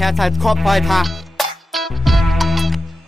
Herz als Kopf, Alter.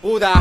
Bruder,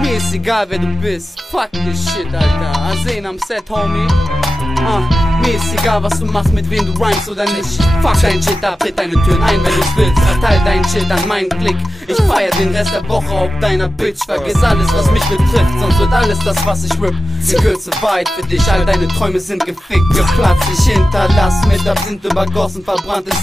mir ist egal, wer du bist. Fuck this shit, Alter. Arsen am Set, homie. Mir ist egal, was du machst, mit wem du rhymst oder nicht. Fuck dein Shit ab, tritt deine Türen ein, wenn du's willst. Verteil dein Shit an meinen Klick. Ich feier den Rest der Woche auf deiner Bitch. Vergiss alles, was mich betrifft, sonst wird alles das, was ich rip. Die Kürze weit für dich, all deine Träume sind gefickt, geplatzt. Ich hinterlass mit Absinth übergossen, verbranntes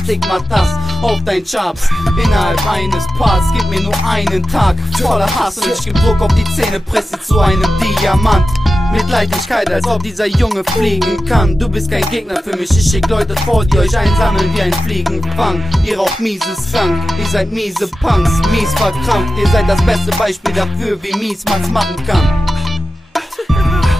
Stigmatas auf dein Charts. Innerhalb eines Parts, gib mir nur einen Tag voller Hass und ich geb Druck auf die Zähne, presse zu einem Diamant. Mit Leichtigkeit, als ob dieser Junge fliegen kann. Du bist kein Gegner für mich, ich schick Leute vor, die euch einsammeln wie ein Fliegenfang. Ihr raucht mieses Fang, ihr seid miese Punks, mies verkrampft. Ihr seid das beste Beispiel dafür, wie mies man's machen kann.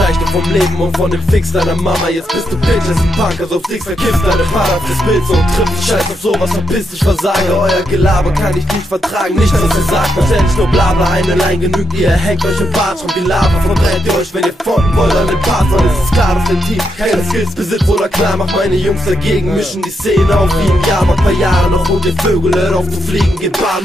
Du gezeichnet vom Leben und von dem Fix deiner Mama. Jetzt bist du Bitch, als ein Punk, also auf Dicks verkiffst deine auf das Bild so und trifft dich scheiß auf sowas, verpiss dich, versage. Euer Gelaber kann ich nicht vertragen, nichts was ihr sagt, wahrscheinlich nur Blabla. Eine Line genügt, ihr hängt euch im Bart schon wie Lava. Verbrennt ihr euch, wenn ihr fronten wollt an den Part, weil es ist klar, dass dein Team keine Skills besitzt oder klar macht. Meine Jungs dagegen mischen die Szene auf wie ein Jahr, macht paar Jahre noch und ihr Vögel hört auf zu fliegen, geht Bahn.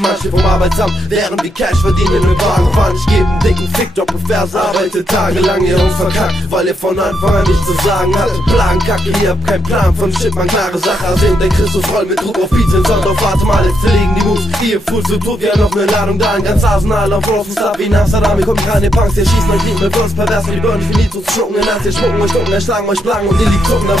Manche vom Arbeitsamt, während die Cash verdienen im Wagen fahren. Ich gebe einen dicken Fick, droppe Vers, arbeite tagelang, ihr Jungs verkackt, weil ihr von Anfang an nichts zu sagen hattet. Plan, Kacke, ihr habt keinen Plan von Shit, man klare Sache. Sind der Christus roll mit Druck auf Beats, sind Sonntag, warte mal, jetzt zerlegen die Moves. Ihr Fuß so tot, wir noch ne Ladung da, ein ganz Arsenal auf Rosen Star wie in Amsterdam. Ihr kommt keine Punks, ihr schießen euch nicht mehr Würst, pervers und die Burn, ich will nie zu schlucken, in Nacht, ihr schmucken euch ducken, erschlagen euch plagen und ihr liegt zucken, da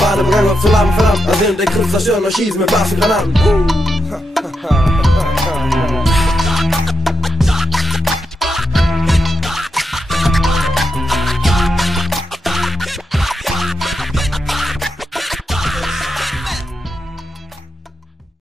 war der Begang auf zu laden, verdammt. Also der Christus zerstören euch schießen mit Bass und Granaten.